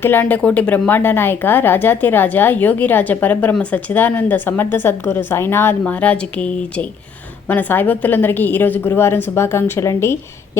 అఖిలాండకోటి బ్రహ్మాండ నాయక రాజాతి రాజా యోగిరాజ పరబ్రహ్మ సచ్చిదానంద సమర్థ సద్గురు సాయినాథ్ మహారాజుకి జై. మన సాయి భక్తులందరికీ ఈరోజు గురువారం శుభాకాంక్షలండి.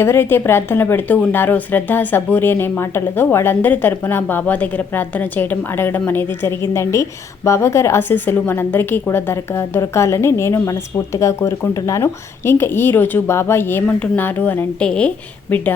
ఎవరైతే ప్రార్థన పెడుతూ ఉన్నారో శ్రద్ధ సబూరి అనే మాటలతో వాళ్ళందరి తరపున బాబా దగ్గర ప్రార్థన చేయడం అడగడం అనేది జరిగిందండి. బాబా గారి ఆశీస్సులు మనందరికీ కూడా దొరక దొరకాలని నేను మనస్ఫూర్తిగా కోరుకుంటున్నాను. ఇంకా ఈరోజు బాబా ఏమంటున్నారు అని అంటే బిడ్డ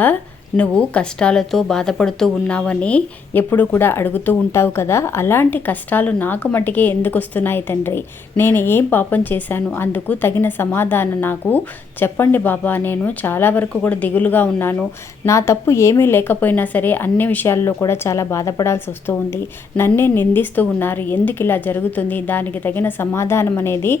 నువ్వు కష్టాలతో బాధపడుతూ ఉన్నావని ఎప్పుడు కూడా అడుగుతూ ఉంటావు కదా. అలాంటి కష్టాలు నాకు మటుకే ఎందుకు వస్తున్నాయి తండ్రి? నేను ఏం పాపం చేశాను? అందుకు తగిన సమాధానం నాకు చెప్పండి బాబా. నేను చాలా వరకు కూడా దిగులుగా ఉన్నాను. నా తప్పు ఏమీ లేకపోయినా సరే అన్ని విషయాల్లో కూడా చాలా బాధపడాల్సి వస్తూ ఉంది. నన్నే నిందిస్తూ ఉన్నారు. ఎందుకు ఇలా జరుగుతుంది? దానికి తగిన సమాధానం అనేది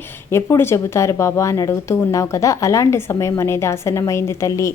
ఎప్పుడు చెబుతారు బాబా అని అడుగుతూ ఉన్నావు కదా. అలాంటి సమయం అనేది ఆసన్నమైంది తల్లి.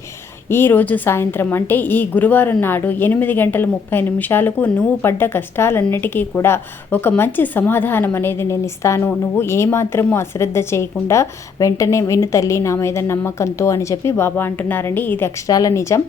ఈరోజు సాయంత్రం అంటే ఈ గురువారం నాడు ఎనిమిది గంటల ముప్పై నిమిషాలకు నువ్వు పడ్డ కష్టాలన్నిటికీ కూడా ఒక మంచి సమాధానం అనేది నేను ఇస్తాను. నువ్వు ఏమాత్రము అశ్రద్ధ చేయకుండా వెంటనే విను తల్లి నా మీద నమ్మకంతో అని చెప్పి బాబా అంటున్నారండి. ఇది అక్షరాల నిజం.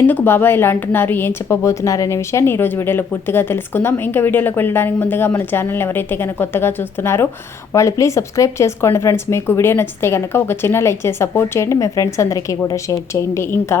ఎందుకు బాబా ఇలా అంటున్నారు ఏం చెప్పబోతున్నారు అనే విషయాన్ని ఈరోజు వీడియోలో పూర్తిగా తెలుసుకుందాం. ఇంకా వీడియోలోకి వెళ్ళడానికి ముందుగా మన ఛానల్ని ఎవరైతే కనుక కొత్తగా చూస్తున్నారో వాళ్ళు ప్లీజ్ సబ్స్క్రైబ్ చేసుకోండి ఫ్రెండ్స్ మీకు వీడియో నచ్చితే కనుక ఒక చిన్న లైక్ చేసి సపోర్ట్ చేయండి. మీ ఫ్రెండ్స్ అందరికీ కూడా షేర్ చేయండి. ఇంకా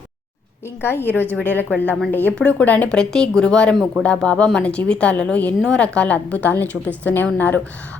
ఇంకా ఈరోజు వీడియోలకు వెళ్దామండి. ఎప్పుడు కూడా అంటే ప్రతి గురువారము కూడా బాబా మన జీవితాలలో ఎన్నో రకాల అద్భుతాలను చూపిస్తూనే ఉన్నారు.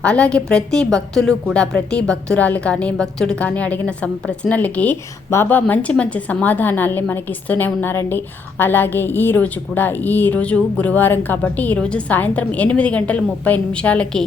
అలాగే ప్రతి భక్తులు కూడా ప్రతి భక్తురాలు కానీ భక్తుడు కానీ అడిగిన సం ప్రశ్నలకి బాబా మంచి మంచి సమాధానాల్ని మనకి ఇస్తూనే ఉన్నారండి. అలాగే ఈరోజు కూడా ఈ రోజు గురువారం కాబట్టి ఈరోజు సాయంత్రం ఎనిమిది గంటల ముప్పై నిమిషాలకి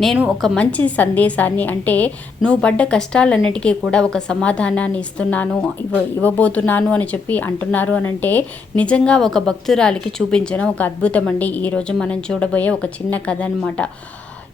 నేను ఒక మంచి సందేశాన్ని అంటే నువ్వు పడ్డ కష్టాలన్నిటికీ కూడా ఒక సమాధానాన్ని ఇస్తున్నాను ఇవ్వ ఇవ్వబోతున్నాను అని చెప్పి అంటున్నారు అని అంటే నిజంగా ఒక భక్తురాలికి చూపించిన ఒక అద్భుతం అండి ఈరోజు మనం చూడబోయే ఒక చిన్న కథ అనమాట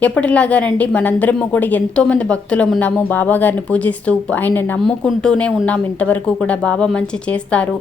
ఎప్పటిలాగానండి మనందరము కూడా ఎంతోమంది భక్తులం ఉన్నాము బాబా గారిని పూజిస్తూ ఆయన నమ్ముకుంటూనే ఉన్నాము ఇంతవరకు కూడా బాబా మంచి చేస్తారు.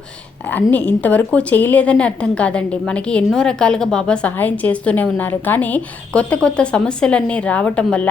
అన్ని ఇంతవరకు చేయలేదని అర్థం కాదండి. మనకి ఎన్నో రకాలుగా బాబా సహాయం చేస్తూనే ఉన్నారు. కానీ కొత్త కొత్త సమస్యలన్నీ రావటం వల్ల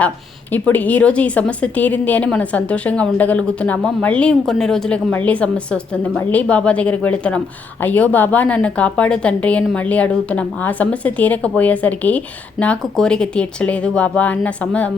ఇప్పుడు ఈరోజు ఈ సమస్య తీరింది అని మనం సంతోషంగా ఉండగలుగుతున్నామో? మళ్ళీ ఇంకొన్ని రోజులకు మళ్ళీ సమస్య వస్తుంది. మళ్ళీ బాబా దగ్గరికి వెళుతున్నాం. అయ్యో బాబా నన్ను కాపాడు తండ్రి అని మళ్ళీ అడుగుతున్నాం. ఆ సమస్య తీరకపోయేసరికి నాకు కోరిక తీర్చలేదు బాబా అన్న సమ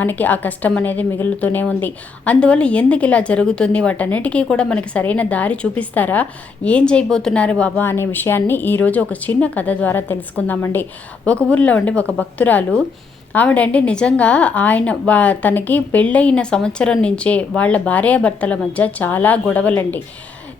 మనకి ఆ కష్టం అనేది మిగులుతూనే ఉంది. అందువల్ల ఎందుకు ఇలా జరుగుతుంది? వాటన్నిటికీ కూడా మనకి సరైన దారి చూపిస్తారా? ఏం చేయబోతున్నారు బాబా అనే విషయాన్ని ఈరోజు ఒక చిన్న కథ ద్వారా తెలుసుకుందామండి. ఒక ఊరిలో ఉండి ఒక భక్తురాలు ఆవిడండి నిజంగా ఆయన వా తనకి పెళ్ళయిన సంవత్సరం నుంచే వాళ్ళ భార్యాభర్తల మధ్య చాలా గొడవలండి.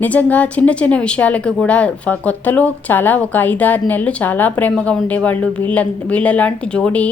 నిజంగా చిన్న చిన్న విషయాలకు కూడా కొత్తలో చాలా ఒక ఐదారు నెలలు చాలా ప్రేమగా ఉండేవాళ్ళు. వీళ్ళ వీళ్ళలాంటి జోడి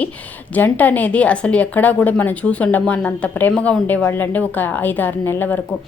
జంట అనేది అసలు ఎక్కడా కూడా మనం చూసుండము అన్నంత ప్రేమగా ఉండేవాళ్ళు అండి ఒక ఐదారు నెలల వరకు.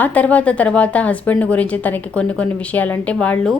ఆ తర్వాత తర్వాత హస్బెండ్ గురించి తనకి కొన్ని కొన్ని విషయాలంటే వాళ్ళు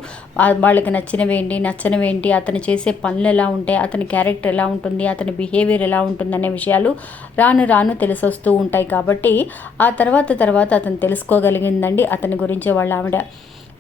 వాళ్ళకి నచ్చినవేంటి నచ్చనివేంటి అతను చేసే పనులు ఎలా ఉంటాయి అతని క్యారెక్టర్ ఎలా ఉంటుంది అతని బిహేవియర్ ఎలా ఉంటుంది అనే విషయాలు రాను రాను తెలిసొస్తూ ఉంటాయి. కాబట్టి ఆ తర్వాత తర్వాత అతను తెలుసుకోగలిగిందండి అతని గురించి వాళ్ళ ఆవిడ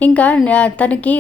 ఇంకా తనకి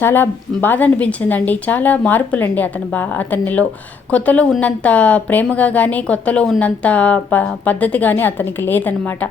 చాలా బాధ అనిపించిందండి. చాలా మార్పులండి అతని బా అతనిలో. కొత్తలో ఉన్నంత ప్రేమగా కానీ కొత్తలో ఉన్నంత ప పద్ధతి కానీ అతనికి లేదనమాట.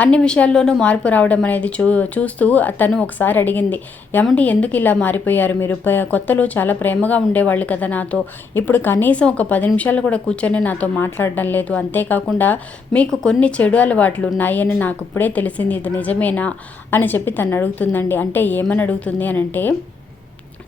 అన్ని విషయాల్లోనూ మార్పు రావడం అనేది చూ చూస్తూ తను ఒకసారి అడిగింది ఏమండి ఎందుకు ఇలా మారిపోయారు మీరు? కొత్తలో చాలా ప్రేమగా ఉండేవాళ్ళు కదా నాతో. ఇప్పుడు కనీసం ఒక పది నిమిషాలు కూడా కూర్చొని నాతో మాట్లాడడం లేదు. అంతేకాకుండా మీకు కొన్ని చెడు అలవాట్లు ఉన్నాయి అని నాకు ఇప్పుడే తెలిసింది. ఇది నిజమేనా? అని చెప్పి తను అడుగుతుందండి. అంటే ఏమని అడుగుతుంది అని అంటే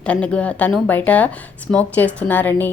తను తను బయట స్మోక్ చేస్తున్నారని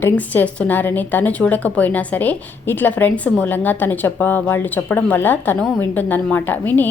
డ్రింక్స్ చేస్తున్నారని తను చూడకపోయినా సరే ఇట్లా ఫ్రెండ్స్ మూలంగా తను చెప్ప వాళ్ళు చెప్పడం వల్ల తను వింటుందన్నమాట. విని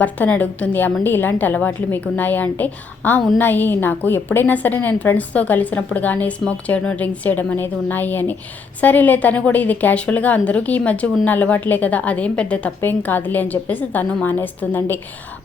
భర్తను అడుగుతుంది ఏమండి ఇలాంటి అలవాట్లు మీకు ఉన్నాయా అంటే "ఆ, ఉన్నాయి. నాకు ఎప్పుడైనా సరే నేను ఫ్రెండ్స్తో కలిసినప్పుడు కానీ స్మోక్ చేయడం డ్రింక్స్ చేయడం అనేది ఉన్నాయి అని. సరేలే తను కూడా ఇది క్యాజువల్గా అందరికీ ఈ మధ్య ఉన్న అలవాట్లే కదా అదేం పెద్ద తప్పేం కాదులే అని చెప్పేసి తను మానేస్తుందండి.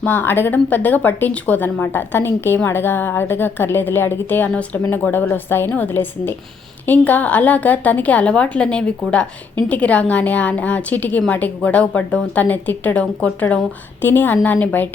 మా అడగడం పెద్దగా పట్టించుకోదనమాట తను ఇంకేం అడగ అడగక్కర్లేదులే అడిగితే అనవసరమైన గొడవలు వస్తాయని వదిలేసింది. ఇంకా అలాగా తనకి అలవాట్లు అనేవి కూడా ఇంటికి రాగానే చీటికి మాటికి గొడవ పడడం తనని తిట్టడం కొట్టడం తిని అన్నాన్ని బయట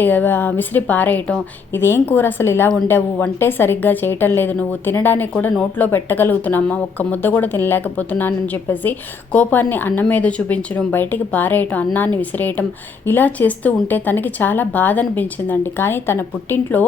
విసిరి పారేయటం. ఇదేం కూర అసలు ఇలా వండావు? వంటే సరిగ్గా చేయటం లేదు నువ్వు. తినడానికి కూడా నోట్లో పెట్టగలుగుతున్నామ్మా ఒక్క ముద్ద కూడా తినలేకపోతున్నానని చెప్పేసి కోపాన్ని అన్నం మీద చూపించడం బయటికి పారేయటం అన్నాన్ని విసిరేయటం ఇలా చేస్తూ ఉంటే తనకి చాలా బాధ అనిపించిందండి. కానీ తన పుట్టింట్లో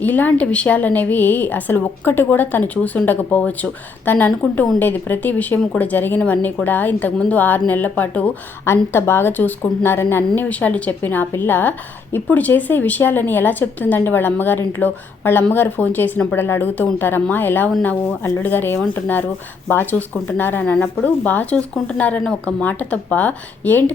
ఇలాంటి విషయాలు అనేవి అసలు ఒక్కటి కూడా తను చూసి ఉండకపోవచ్చు తను అనుకుంటూ ఉండేది. ప్రతి విషయం కూడా జరిగినవన్నీ కూడా ఇంతకుముందు ఆరు నెలల పాటు అంత బాగా చూసుకుంటున్నారని అన్ని విషయాలు చెప్పిన ఆ పిల్ల ఇప్పుడు చేసే విషయాలని ఎలా చెప్తుందండి వాళ్ళ అమ్మగారింట్లో? వాళ్ళ అమ్మగారు ఫోన్ చేసినప్పుడు అలా అడుగుతూ ఉంటారమ్మా ఎలా ఉన్నావు? అల్లుడు గారు ఏమంటున్నారు? బాగా చూసుకుంటున్నారు? అని అన్నప్పుడు బాగా చూసుకుంటున్నారన్న ఒక మాట తప్ప ఏంటి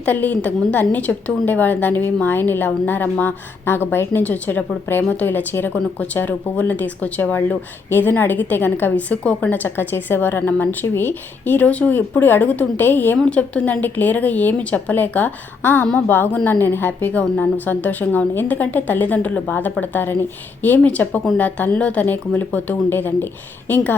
తల్లి ఇంతకుముందు అన్నీ చెప్తూ ఉండేవాళ్ళ దానివి. మా ఆయన ఇలా ఉన్నారమ్మా నాకు బయట నుంచి వచ్చేటప్పుడు ప్రేమతో ఇలా చీర కొనుక్కొచ్చారు పువ్వులను తీసుకొచ్చేవాళ్ళు. ఏదైనా అడిగితే కనుక విసుక్కోకుండా చక్క చేసేవారు. అన్న మనిషివి ఈరోజు ఇప్పుడు అడుగుతుంటే ఏమని చెప్తుందండి? క్లియర్గా ఏమి చెప్పలేక "ఆ, అమ్మ బాగున్నాను నేను హ్యాపీగా ఉన్నాను సంతోషంగా ఉన్నాను ఎందుకంటే తల్లిదండ్రులు బాధపడతారని ఏమి చెప్పకుండా తనలో తనే కుమిలిపోతూ ఉండేదండి. ఇంకా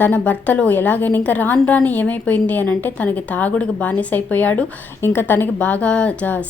తన భర్తలో ఎలాగైనా ఇంకా రాను రాని ఏమైపోయింది అని అంటే తనకి తాగుడికి బానిస అయిపోయాడు. ఇంకా తనకి బాగా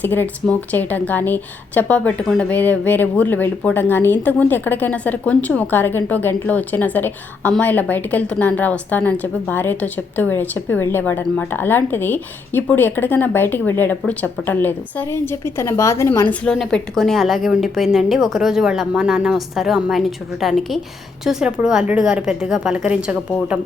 సిగరెట్ స్మోక్ చేయటం కానీ చెప్పా పెట్టకుండా వేరే వేరే ఊర్లు వెళ్ళిపోవడం కానీ ఇంతకుముందు ఎక్కడికైనా సరే కొంచెం ఒక అరగంట గంటలో వచ్చినా సరే అమ్మ ఇలా బయటికి వెళ్తున్నాను రా వస్తానని చెప్పి భార్య భార్యతో చెప్తూ చెప్పి వెళ్ళేవాడు అనమాట అలాంటిది ఇప్పుడు ఎక్కడికైనా బయటికి వెళ్ళేటప్పుడు చెప్పటం లేదు. సరే అని చెప్పి తన బాధని మనసులోనే పెట్టుకొని అలాగే ఉండిపోయిందండి. ఒకరోజు వాళ్ళ అమ్మ నాన్న వస్తారు అమ్మాయిని చూడటానికి. చూసినప్పుడు అల్లుడు గారు పెద్దగా పలకరించకపోవటం.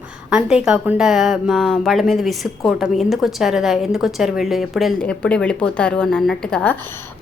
అంతేకాకుండా మా వాళ్ళ మీద విసుక్కోవటం. ఎందుకు వచ్చారు ఎందుకు వచ్చారు వీళ్ళు? ఎప్పుడు ఎప్పుడే వెళ్ళిపోతారు అని అన్నట్టుగా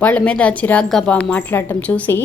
వాళ్ళ మీద చిరాగ్గా బా మాట్లాడటం చూసి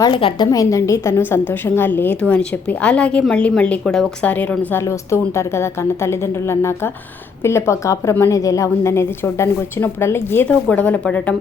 వాళ్ళకి అర్థమైందండి తను సంతోషంగా లేదు అని చెప్పి. అలాగే మళ్ళీ మళ్ళీ కూడా ఒకసారి రెండుసార్లు వస్తూ ఉంటారు కదా కన్న తల్లిదండ్రులు అన్నాక పిల్ల కాపురం అనేది ఎలా ఉందనేది చూడడానికి వచ్చినప్పుడల్లా ఏదో గొడవలు పడటం.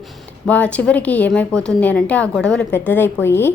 వా చివరికి ఏమైపోతుంది అని అంటే ఆ గొడవలు పెద్దదైపోయి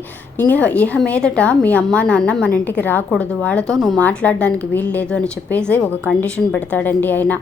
ఇహ ఇహ మీదట మీ అమ్మ నాన్న మన ఇంటికి రాకూడదు. వాళ్ళతో నువ్వు మాట్లాడడానికి వీలు లేదు అని చెప్పేసి ఒక కండిషన్ పెడతాడండి ఆయన.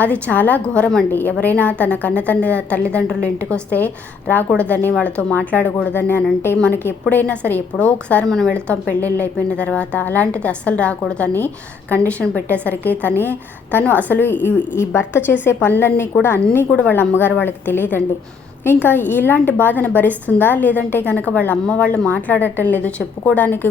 అది చాలా ఘోరం అండి ఎవరైనా తన కన్న తండ్రి తల్లిదండ్రులు ఇంటికి వస్తే రాకూడదని వాళ్ళతో మాట్లాడకూడదని అని అంటే మనకి ఎప్పుడైనా సరే ఎప్పుడో ఒకసారి మనం వెళ్తాం పెళ్ళిళ్ళు అయిపోయిన తర్వాత అలాంటిది అస్సలు రాకూడదని కండిషన్ పెట్టేసరికి తనే తను అసలు ఈ ఈ భర్త చేసే పనులన్నీ కూడా అన్నీ కూడా వాళ్ళ అమ్మగారు వాళ్ళకి తెలియదండి. ఇంకా ఇలాంటి బాధను భరిస్తుందా? లేదంటే కనుక వాళ్ళ అమ్మ వాళ్ళు మాట్లాడటం లేదు చెప్పుకోవడానికి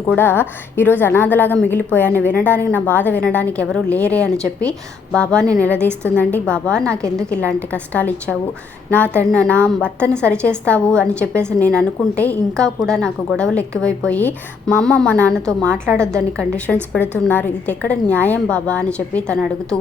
కూడా ఈరోజు అనాథలాగా మిగిలిపోయాను వినడానికి నా బాధ వినడానికి ఎవరూ లేరే అని చెప్పి బాబాని నిలదీస్తుందండి. బాబా నాకెందుకు ఇలాంటి కష్టాలు ఇచ్చావు? నా తన నా భర్తను సరిచేస్తావు అని చెప్పేసి నేను అనుకుంటే ఇంకా కూడా నాకు గొడవలు ఎక్కువైపోయి మా అమ్మ మా నాన్నతో మాట్లాడొద్దని కండిషన్స్ పెడుతున్నారు ఇది ఎక్కడ న్యాయం బాబా? అని చెప్పి తను అడుగుతూ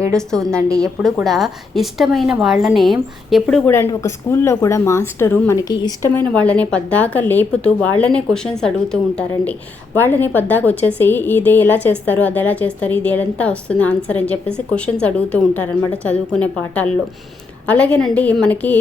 ఏడుస్తూ ఉందండి. ఎప్పుడు కూడా ఇష్టమైన వాళ్ళనే ఎప్పుడు కూడా అంటే ఒక స్కూల్ స్కూల్లో కూడా మాస్టరు మనకి ఇష్టమైన వాళ్ళనే పద్దాక లేపుతూ వాళ్ళనే క్వశ్చన్స్ అడుగుతూ ఉంటారండి. వాళ్ళని పద్దాక వచ్చేసి ఇది ఎలా చేస్తారు అది ఎలా చేస్తారు ఇది ఎంత వస్తుంది ఆన్సర్ అని చెప్పేసి క్వశ్చన్స్ అడుగుతూ ఉంటారనమాట చదువుకునే పాఠాల్లో. అలాగేనండి మనకి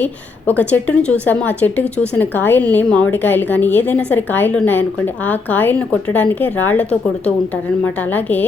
ఒక చెట్టును చూసాము. ఆ చెట్టుకి చూసిన కాయల్ని మామిడికాయలు కానీ ఏదైనా సరే కాయలు ఉన్నాయనుకోండి ఆ కాయలను కొట్టడానికే రాళ్ళతో కొడుతూ ఉంటారనమాట అలాగే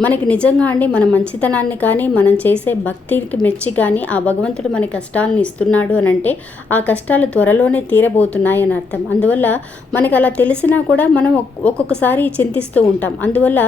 మనకి నిజంగా అండి మన మంచితనాన్ని కానీ మనం చేసే భక్తికి మెచ్చి కానీ ఆ భగవంతుడు మన కష్టాలను ఇస్తున్నాడు అని అంటే ఆ కష్టాలు త్వరలోనే తీరబోతున్నాయి అని అర్థం. అందువల్ల మనకు అలా తెలిసినా కూడా మనం ఒక్కొక్కసారి చింతిస్తూ ఉంటాం. అందువల్ల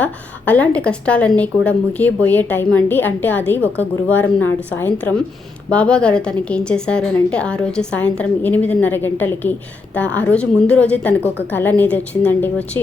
అలాంటి కష్టాలన్నీ కూడా ముగియబోయే టైం అండి. అంటే అది ఒక గురువారం నాడు సాయంత్రం. బాబా గారు తనకి ఏం చేశారు అని అంటే ఆ రోజు సాయంత్రం ఎనిమిదిన్నర గంటలకి ఆ రోజు ముందు రోజే తనకు ఒక కళ అనేది వచ్చిందండి. వచ్చి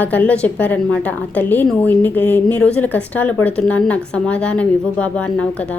ఆ కళలో చెప్పారనమాట ఆ తల్లి నువ్వు ఇన్ని ఇన్ని రోజులు కష్టాలు పడుతున్నాను నాకు సమాధానం ఇవ్వు బాబా అన్నావు కదా.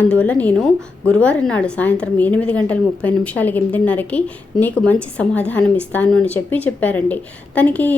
అందువల్ల నేను గురువారం నాడు సాయంత్రం ఎనిమిది గంటల ముప్పై నిమిషాలకి ఎనిమిదిన్నరకి నీకు మంచి సమాధానం ఇస్తాను అని చెప్పి చెప్పారండి. తనకి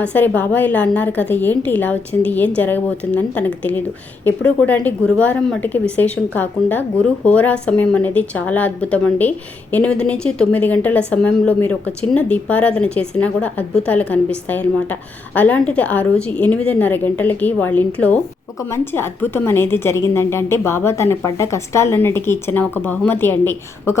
సరే బాబా ఇలా అన్నారు కదా ఏంటి ఇలా వచ్చింది ఏం జరగబోతుందని తనకు తెలియదు ఎప్పుడు కూడా అండి గురువారం మటుకి విశేషం కాకుండా గురు హోరా సమయం అనేది చాలా అద్భుతం అండి. ఎనిమిది నుంచి తొమ్మిది గంటల సమయంలో మీరు ఒక చిన్న దీపారాధన చేసినా కూడా అద్భుతాలు కనిపిస్తాయి అన్నమాట అలాంటిది ఆ రోజు ఎనిమిదిన్నర గంటలకి వాళ్ళ ఇంట్లో ఒక మంచి అద్భుతం అనేది జరిగిందండి. అంటే బాబా తన పడ్డ కష్టాలన్నిటికీ ఇచ్చిన ఒక బహుమతి అండి. ఒక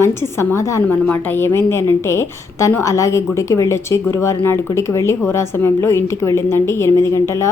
మంచి సమాధానం అనమాట ఏమైంది అని అంటే తను అలాగే గుడికి వెళ్ళొచ్చి గురువారం నాడు గుడికి వెళ్ళి హోరా సమయంలో ఇంటికి వెళ్ళిందండి. ఎనిమిది గంటల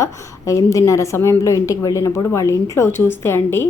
ఎనిమిదిన్నర సమయంలో ఇంటికి వెళ్ళినప్పుడు వాళ్ళ ఇంట్లో చూస్తే అండి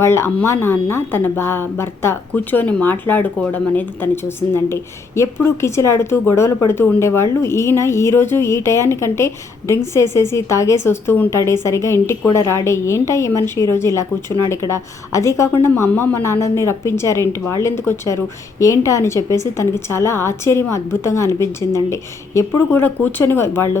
వాళ్ళ అమ్మ నాన్న తన బా భర్త కూర్చొని మాట్లాడుకోవడం అనేది తను చూసిందండి. ఎప్పుడు కిచిలాడుతూ గొడవలు పడుతూ ఉండేవాళ్ళు. ఈయన ఈరోజు ఈ టయానికంటే డ్రింక్స్ వేసేసి తాగేసి వస్తూ ఉంటాడే. సరిగా ఇంటికి కూడా రాడు ఏంటా ఈ మనిషి ఈరోజు ఇలా కూర్చున్నాడు ఇక్కడ? అదే కాకుండా మా అమ్మ మా నాన్నని రప్పించారేంటి? వాళ్ళు ఎందుకు వచ్చారు ఏంటా? అని చెప్పేసి తనకి చాలా ఆశ్చర్యం అద్భుతంగా అనిపించిందండి. ఎప్పుడు కూడా కూర్చొని వాళ్ళు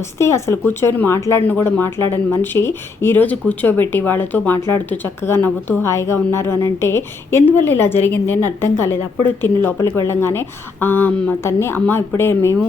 వస్తే అసలు కూర్చొని మాట్లాడిన కూడా మాట్లాడని మనిషి ఈరోజు కూర్చోబెట్టి వాళ్ళతో మాట్లాడుతూ చక్కగా నవ్వుతూ హాయిగా ఉన్నారు అని అంటే ఎందువల్ల ఇలా జరిగింది? అని అర్థం కాలేదు. అప్పుడు తిని లోపలికి వెళ్ళంగానే తన్ని అమ్మ ఇప్పుడే మేము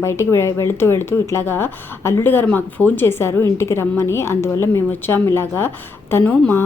బయటికి వెళుతూ వెళుతూ ఇట్లాగా అల్లుడి గారు మాకు ఫోన్ చేశారు ఇంటికి రమ్మని అందువల్ల మేము వచ్చాము ఇలాగా తను మా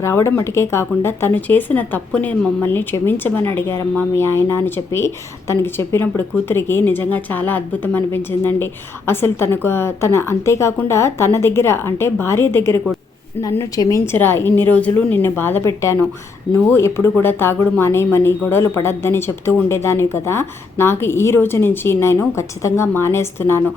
రావడం మటుకే కాకుండా తను చేసిన తప్పుని మమ్మల్ని క్షమించమని అడిగారమ్మా మీ ఆయన అని చెప్పి. తనకి చెప్పినప్పుడు కూతురికి నిజంగా చాలా అద్భుతం అనిపించిందండి. అసలు తనకు తన అంతేకాకుండా తన దగ్గర అంటే భార్య దగ్గర కూడా నన్ను క్షమించరా ఇన్ని రోజులు నిన్ను బాధ పెట్టాను. నువ్వు ఎప్పుడు కూడా తాగుడు మానేయమని గొడవలు పడద్దని చెప్తూ ఉండేదానివి కదా. నాకు ఈ రోజు నుంచి నేను ఖచ్చితంగా మానేస్తున్నాను.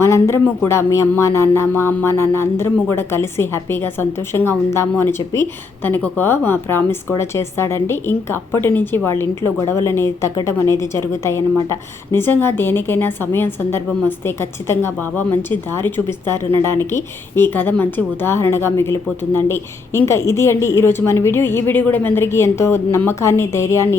మనందరము కూడా మీ అమ్మ నాన్న మా అమ్మ నాన్న అందరము కూడా కలిసి హ్యాపీగా సంతోషంగా ఉందాము అని చెప్పి తనకు ఒక ప్రామిస్ కూడా చేస్తాడండి. ఇంకా అప్పటి నుంచి వాళ్ళ ఇంట్లో గొడవలు అనేది తగ్గడం అనేది జరుగుతాయి అన్నమాట నిజంగా దేనికైనా సమయం సందర్భం వస్తే ఖచ్చితంగా బాబా మంచి దారి చూపిస్తారు అనడానికి ఈ కథ మంచి ఉదాహరణగా మిగిలిపోతుంది. అవుతుందండి ఇంకా ఇది అండి ఈరోజు మన వీడియో. ఈ వీడియో కూడా మీ అందరికీ ఎంతో నమ్మకాన్ని ధైర్యాన్ని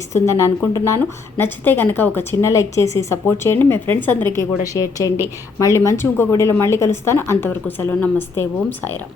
ఇస్తుందని అనుకుంటున్నాను. నచ్చితే కనుక ఒక చిన్న లైక్ చేసి సపోర్ట్ చేయండి. మీ ఫ్రెండ్స్ అందరికీ కూడా షేర్ చేయండి. మళ్ళీ మంచి ఇంకొక వీడియోలో మళ్ళీ కలుస్తాను. అంతవరకు సెలవు. నమస్తే. ఓం సాయిరామ్.